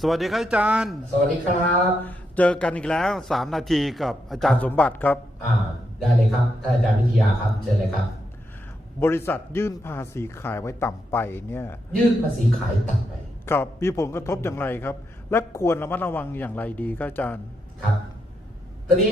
สวัสดีครับอาจารย์ สวัสดีครับ เจอกันอีกแล้ว 3 นาทีกับอาจารย์สมบัติครับ อ่า ได้เลยครับท่านอาจารย์วิทยาครับ เชิญเลยครับ บริษัทยื่นภาษีขายไว้ต่ำไปเนี่ย ยื่นภาษีขายต่ำไป ครับมีผลกระทบอย่างไรครับ และควรระมัดระวังอย่างไรดีครับอาจารย์ ครับ ตอนนี้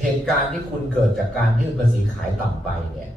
เหตุการณ์ที่คุณเกิดจากการยื่นภาษีขายต่ำไปเนี่ย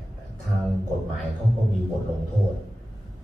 ทางกฎหมายเขาก็มีบทลงโทษ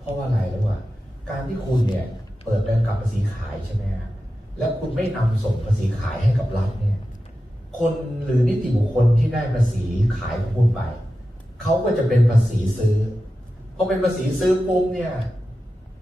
เพราะว่าอะไรรู้ว่า การที่คุณเนี่ย เปิดเป็นกับภาษีขายใช่ไหมฮะแล้วคุณไม่นำส่งภาษีขายให้กับรัฐเนี่ย คนหรือนิติบุคคลที่ได้ภาษีขายของคุณไปเขาก็จะเป็นภาษีซื้อพอเป็นภาษีซื้อปุ๊บเนี่ย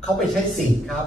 เขาไปใช้สิทธิ์ครับ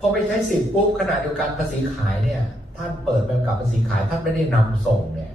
พอไปใช้สิทธิ์ปุ๊บขณะเดียวกันภาษีขายเนี่ย ท่านเปิดเป็นกับภาษีขายท่านไม่ได้นำส่งเนี่ย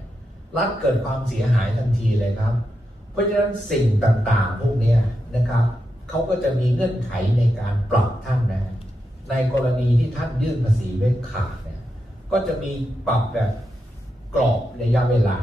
รัฐเกิดความเสียหายทันทีเลยครับ เพราะฉะนั้นสิ่งต่างๆพวกเนี้ยนะครับเขาก็จะมีเงื่อนไขในการปรับท่านนะ ในกรณีที่ท่านยื่นภาษีไว้ขาดเนี่ยก็จะมีปรับแบบกรอบระยะเวลา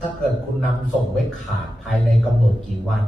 ถ้าเกิดคุณนำส่งไว้ขาดภายในกำหนดกี่วัน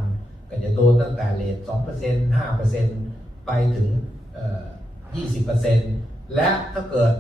ก็จะโดนตั้งแต่เลท2% 5%ไปถึงยี่สิบเปอ่อ20%และถ้าเกิด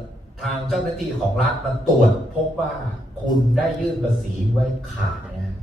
ทางเจ้าหน้าที่ของรัฐมาตรวจพบว่าคุณได้ยื่นภาษีไว้ขาดเนี่ย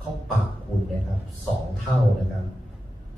เขาปรับคุณนะครับสองเท่านะครับ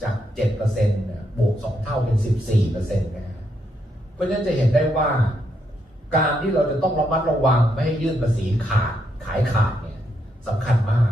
จาก7%เปอร์เซ็นี่ยบวก2เท่าเป็น14%นะฮะเพ ราะฉะนั้นจะเห็นได้ว่า การที่เราจะต้องระมัดระวังไม่ให้ยื่นภาษีขาดขายขาดเนี่ยสำคัญมาก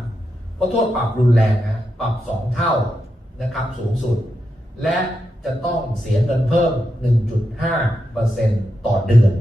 เพราะโทษปรับรุนแรงนะปรับ2เท่านะครับสูงสุด และจะต้องเสียเงินเพิ่ม 1.5%ต่อเดือน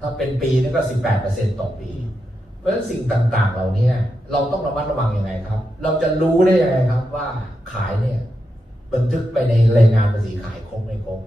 ถ้าเป็นปีนี่ก็ 18%ต่อปี เพราะฉะนั้นสิ่งต่างๆ เหล่านี้เราต้องระมัดระวังยังไงครับ เราจะรู้ได้ยังไงครับว่าขายเนี่ยบันทึกไปในรายงานภาษีขายครบไม่ครบ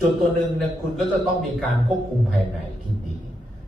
จุดตัวหนึ่งเนี่ยคุณก็จะต้องมีการควบคุมภายในที่ดี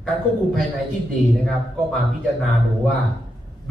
การควบคุมภายในที่ดีนะครับ ก็มาพิจารณาดูว่า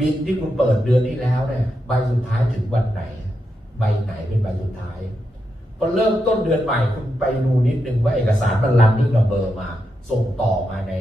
บินที่คุณเปิดเดือนนี้แล้วเนี่ยใบสุดท้ายถึงวันไหน ใบไหนเป็นใบสุดท้ายพอเริ่มต้นเดือนใหม่คุณไปดูนิดนึงว่าเอกสารมันรันนิ่งนัมเบอร์มา ส่งต่อมาใน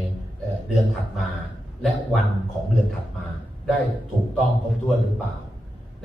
เดือนถัดมา และวันของเดือนถัดมา ได้ถูกต้องครบถ้วนหรือเปล่า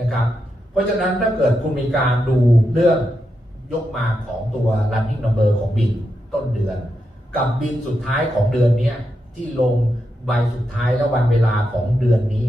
นะครับ เพราะฉะนั้นถ้าเกิดคุณมีการดูเรื่อง ยกมาของตัว running number ของบินต้นเดือน กับบินสุดท้ายของเดือนเนี้ยที่ลงใบสุดท้ายและวันเวลาของเดือนนี้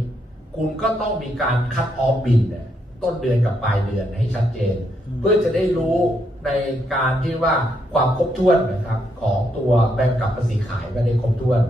คุณก็ต้องมีการคัดออฟบินเนี่ยต้นเดือนกับปลายเดือนให้ชัดเจนอืมเพื่อจะได้รู้ในการที่ว่าความครบถ้วนนะครับของตัวแบงก์กับภาษีขายว่าได้ครบถ้วน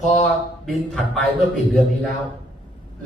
พอบินถัดไปเมื่อปิดเดือนนี้แล้ว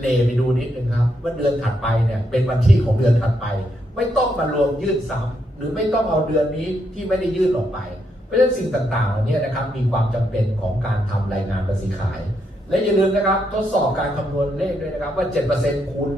เลไปดูนิดนึงครับ ว่าเดือนถัดไปเนี่ยเป็นวันที่ของเดือนถัดไป ไม่ต้องมารวมยื่นซ้ำห รือไม่ต้องเอาเดือนนี้ที่ไม่ได้ยื่นออกไป เพราะฉะนั้นสิ่งต่างๆเหล่านี้นะครับมีความจำเป็นของการทำรายงานภาษีขาย และอย่าลืมนะครับทดสอบการคำนวณเลขด้วยนะครับว่า 7%คูณ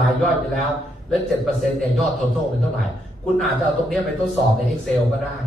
รายย่อยไปแล้ว และ7%เนี่ยยอด total เป็นเท่าไหร่ คุณอาจจะเอาตรงนี้ไปทดสอบใน Excel ก็ได้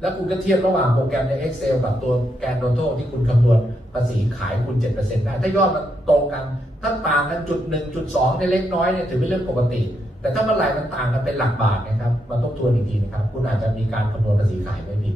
แล้วคุณก็เทียบระหว่างโปรแกรมใน Excel กับตัวแกน total ที่คุณคำนวณภาษีขายคุณ 7%ได้ ถ้ายอดมันตรงกัน ถ้าต่างกันจุดหนึ่งจุดสองในเล็กน้อยเนี่ยถือเป็นเรื่องปกติ แต่ถ้าเมื่อไหร่มันต่างกันเป็นหลักบาทนะครับมันต้องทวนอีกทีนะครับ คุณอาจจะมีการคำนวณภาษีขายไม่ผิด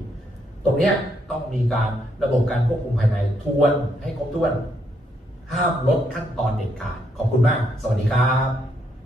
ตรงเนี้ยต้องมีการระบบการควบคุมภายในทวนให้ครบถ้วน ห้ามลดขั้นตอนเด็ดขาดขอบคุณมาก สวัสดีครับ